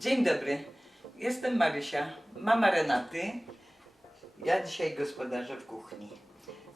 Dzień dobry. Jestem Marysia, mama Renaty. Ja dzisiaj gospodarzę w kuchni.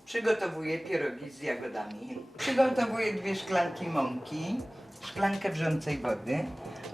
Przygotowuję pierogi z jagodami. Przygotowuję dwie szklanki mąki, szklankę wrzącej wody.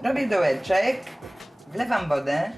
Robię dołeczek, wlewam wodę.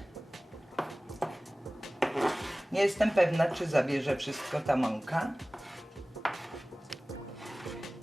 Nie jestem pewna, czy zabierze wszystko ta mąka.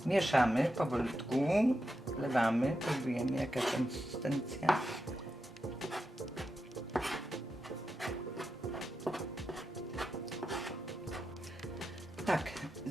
Mieszamy powolutku, wlewamy, próbujemy jaka konsystencja.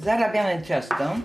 Zarabiamy ciasto.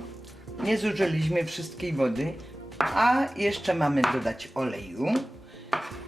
Nie zużyliśmy wszystkiej wody, a jeszcze mamy dodać oleju.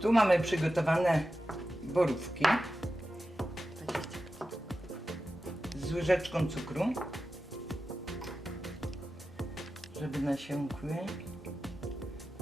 Tu mamy przygotowane borówki z łyżeczką cukru, żeby nasiąkły.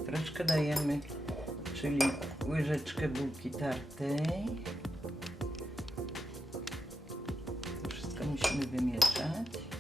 Troszkę dajemy, czyli łyżeczkę bułki tartej. Wszystko musimy wymieszać.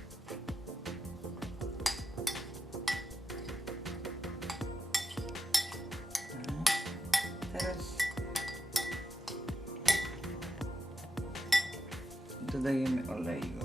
Dodajemy oleju.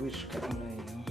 Łyżkę oleju.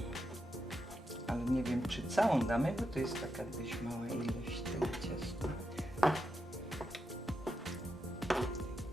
Ale nie wiem, czy całą damy, bo to jest taka dość mała ilość tego ciasta.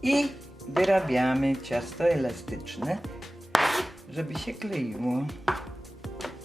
I wyrabiamy ciasto elastyczne, żeby się kleiło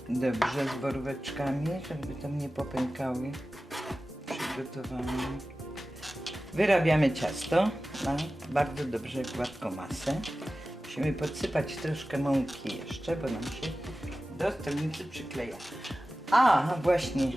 dobrze z boróweczkami, żeby tam nie popękały. Przygotowane. Wyrabiamy ciasto na bardzo dobrze gładką masę. Musimy podsypać troszkę mąki jeszcze, bo nam się do stolnicy przykleja. A właśnie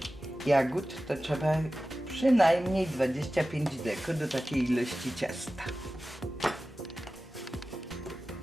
jagód to trzeba przynajmniej 25 deko do takiej ilości ciasta.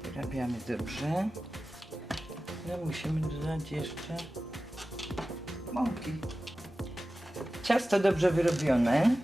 Wyrabiamy dobrze. No musimy dodać jeszcze mąki. Ciasto dobrze wyrobione.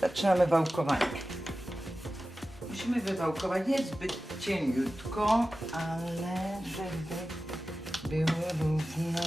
Zaczynamy wałkowanie. Musimy wywałkować nie zbyt cieniutko, ale żeby było równo.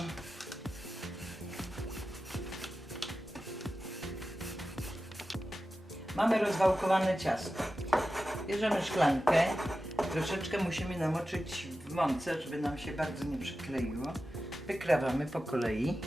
Mamy rozwałkowane ciasto. Bierzemy szklankę. Troszeczkę musimy namoczyć w mące, żeby nam się bardzo nie przykleiło. Wykrawamy po kolei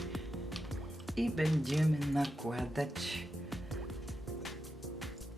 i będziemy nakładać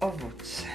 owoce.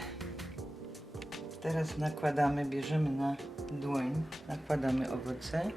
Teraz nakładamy, bierzemy na dłoń, nakładamy owoce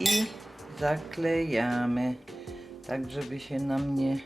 i zaklejamy, tak żeby się nam nie...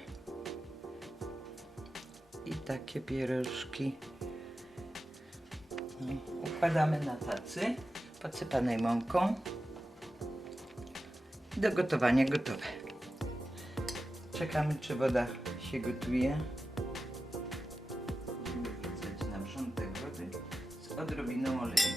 I takie pierożki no, układamy na tacy podsypanej mąką. Do gotowania gotowe. Czekamy, czy woda się gotuje. Odrobiną oleju.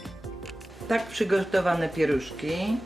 Tak przygotowane pieruszki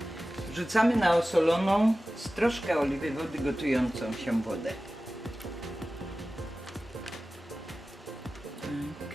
wrzucamy na osoloną z troszkę oliwy wody gotującą się wodę. Tak.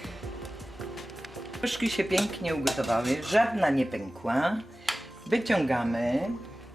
Pieruszki się pięknie ugotowały, żadna nie pękła. Wyciągamy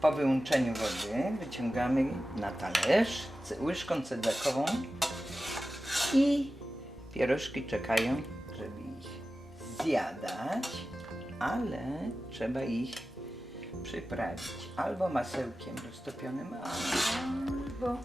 po wyłączeniu wody, wyciągamy na talerz łyżką cedakową i pierożki czekają, żeby ich zjadać, ale trzeba ich przyprawić albo masełkiem roztopionym, albo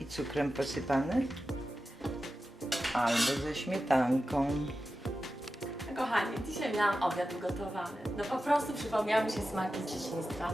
i cukrem posypany, albo ze śmietanką. Kochani, dzisiaj miałam obiad ugotowany. No po prostu przypomniały mi się smaki z dzieciństwa.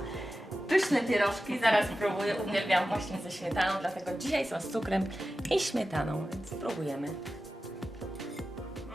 Pyszne pierożki, zaraz spróbuję. Uwielbiam właśnie ze śmietaną, dlatego dzisiaj są z cukrem i śmietaną, więc spróbujemy.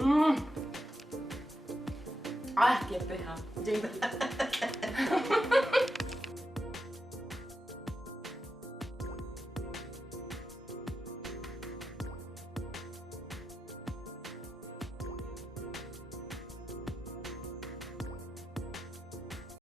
Mmm! 啊，太拼了！真的。